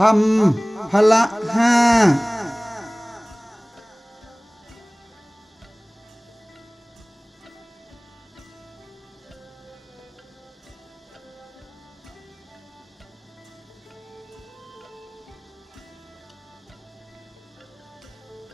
ทำพละห้า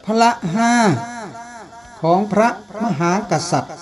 พละห้าของพระมหากษัตริย์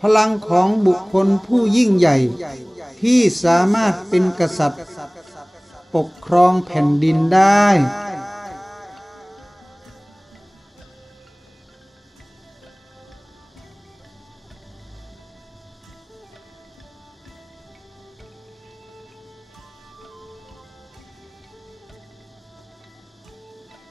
พลังของบุคคลผู้ยิ่งใหญ่ที่สามารถเป็นกษัตริย์ ปกครองแผ่นดินได้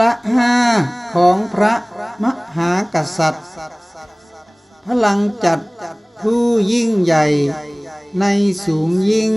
ละห้าของพระมหากษัตริย์ พลังจัดผู้ยิ่งใหญ่ในสูงยิ่ง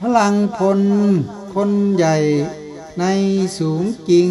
พลังพลคนใหญ่ในสูงจริง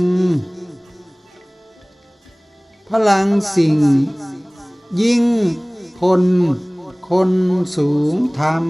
พลังสิ่ง ยิ่งคนคนสูงธรรม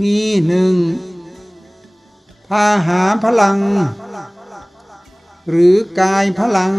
มีหนึ่งพาหาพลัง หรือกายพลัง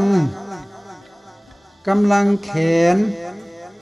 กำลังแขน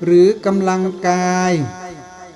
หรือกำลังกาย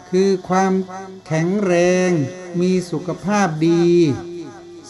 คือความแข็งแรงมีสุขภาพดี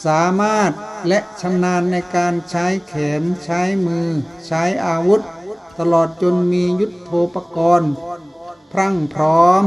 สามารถและชำนาญในการใช้แขนใช้มือ ใช้อาวุธ ตลอดจนมียุทโธปกรณ์ พรั่งพร้อม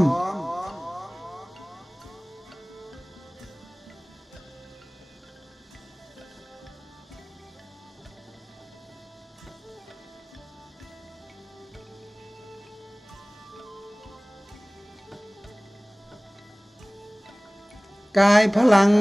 กายพลัง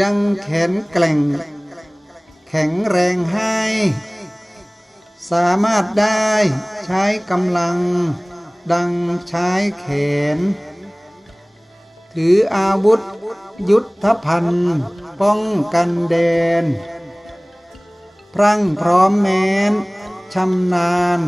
ยังแขนแกร่ง แข็งแรงให้ สามารถได้ใช้กำลัง ดังใช้แขน ถืออาวุธยุทธภัณฑ์ป้องกันแดน พรั่งพร้อมแม้นชำนาญ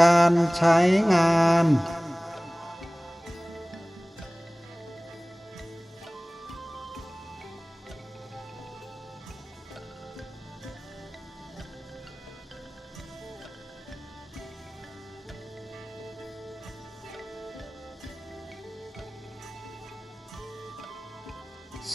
การใช้งาน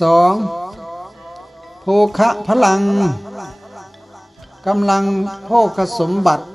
สองโภคะพลังกำลังโภคสมบัติ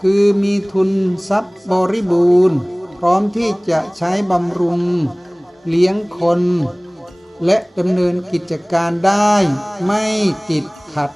คือมีทุนทรัพย์บริบูรณ์ พร้อมที่จะใช้บำรุง เลี้ยงคน และดำเนินกิจการได้ไม่ติดขัด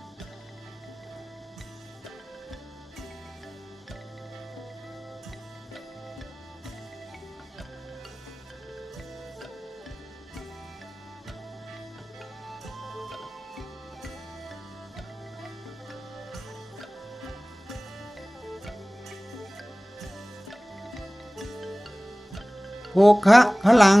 โภคะพลัง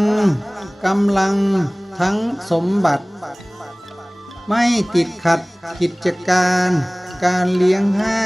กำลังทั้งสมบัติ ไม่ติดขัดกิจการการเลี้ยงให้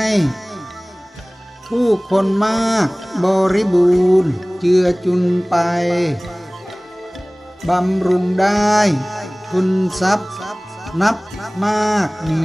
ผู้คนมากบริบูรณ์เจือจุนไปบำรุงได้ทุนทรัพย์นับมากมี